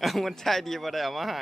เอามันใช่ดีบ่ได้เอามาให้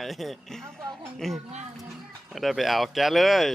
เอาเอาของถูกงามนะไม่ได้ไปเอาแกะเลย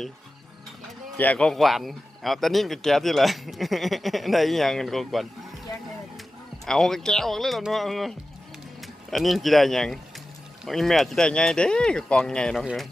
แกะเลย แกะของขวัญเอาแต่นิ่งกับแกะที่ละ ได้อีหยังกันของขวัญแกะเลยเอาก็แกะออกเลยแล้วเนาะเอออันนี้จะได้หยังของอีแม่จะได้ไงเด้ก็กองไงเนาะเออ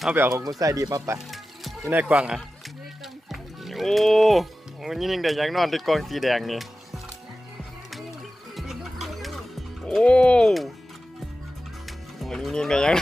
เอาไปเอาของกูใส่ดีมาปะนี่นายกวางอะ ด้วยกล่องใส่ โอ้วันนี้ยังได้หยังนอนที่กองสีแดงนี่ โอ้วันนี้นี่ได้หยัง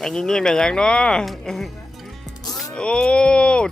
วันนี้นี่ได้หยังเนาะโอ้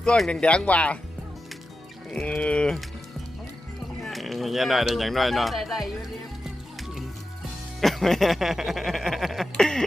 ต้วงแดงๆว่ะเออเออแย่หน่อยได้หยังหน่อยเนาะ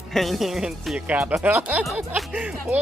ไอ้นี่เป็นสีขาดวะโอ้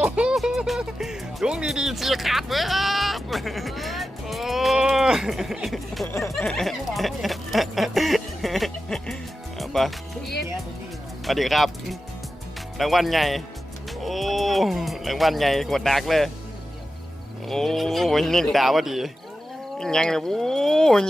ลุงดีๆสีขาดเว้ยโอ้ ปพีทสวัสดีครับ รางวัลใหญ่ โอ้ รางวัลใหญ่กดหนักเลย โอ้วันนี้ดาวพอดียังเลยโอ้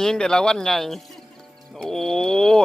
ยิงเด็ดรางวัลใหญ่ โอ้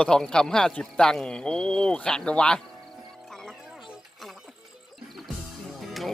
ทองคำห้าสิบตังค์ โอ้ขาดเลยวะโอ้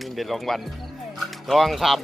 ยิงเด็ดรางวัล ทองคำ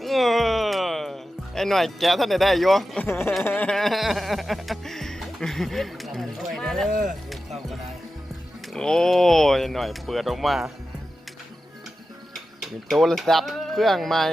เออ อ้หน่อยแกท่านได้ได้อยู่ช่วยเด้อถูกต้องก็ได้โอ้ยหน่อยเปิดออกมา มีโทรศัพท์เครื่องใหม่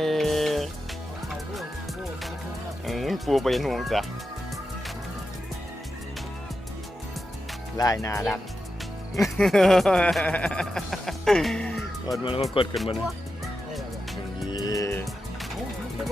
อืมปูไปเห็นห่วงจ้ะลายน่ารัก กดมันก็กดกันมัน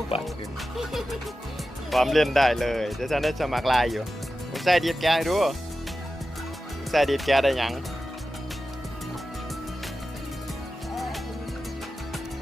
นี่ปัดขึ้นความเล่นได้เลย เดี๋ยวฉันได้สมัครไลน์อยู่ผมใส่ดีดแกให้ดูผมใส่ดีดแกได้ยัง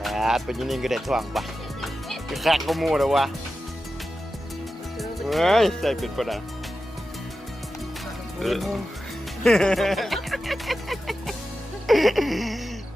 ครับเป็นยินดีก็ได้ท่วงปะคือคักก็มูแล้ววะเฮ้ยใส่เป็นปะนะเออ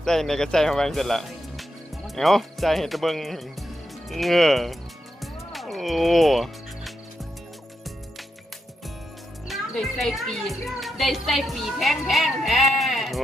ใส่ในก็ใส่เข้าไปเสร็จละเอ้าใส่เห็ดตะเบิง เงอโอ้ได้ใส่ปีได้ใส่ปีแพงแพงแท้โห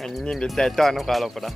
อันนี้ยิ่งเป็นใจต้อนน้องฟ้าเราปะนะ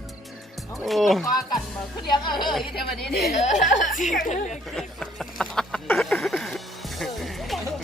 โอ้คอกันบ่คือเลี้ยงเออเฮ้ยเดี๋ยววันนี้นี่เอ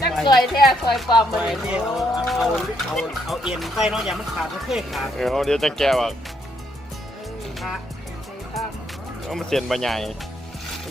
จักซอยแท้ซอยปลอมไปมาเลยเนี่ยเอาเอาเอาเอาเอ็นใส่เนาะอย่ามันขาดมันเคยขาดเออเดี๋ยวจะแก้ว่ะขาด ต้องมาเสียนบรรยาย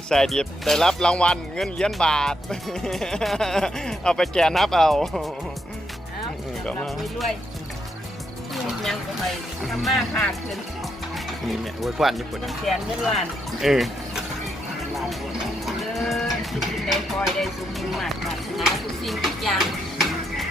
ใส่ดีได้รับรางวัลเงินเหรียญบาท เอาไปแกะนับเอาเอาก็มารวยๆยังก็ไปทำมาหาขึ้นนี่เนี่ยไว้กวาดญี่ปุ่นเงินแสนเงินล้านเออเด้อสิกินได้พลอยได้สมบูรณ์มากปรารถนาทุกสิ่งทุกอย่าง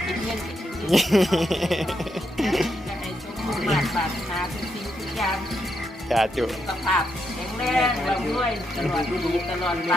กินเงินกินเงินจะให้สมบูรณ์มากปรารถนาทุกสิ่งทุกอย่าง จาจุสุขภาพแข็งแรงร่ำรวยตลอดปีตลอดไป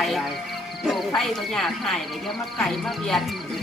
โรคภัยก็อยากหายเลยเยอะมาไก่มาเบียด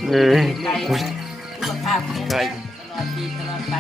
เออไก่สุขภาพแข็งแรงตลอดปีตลอดไป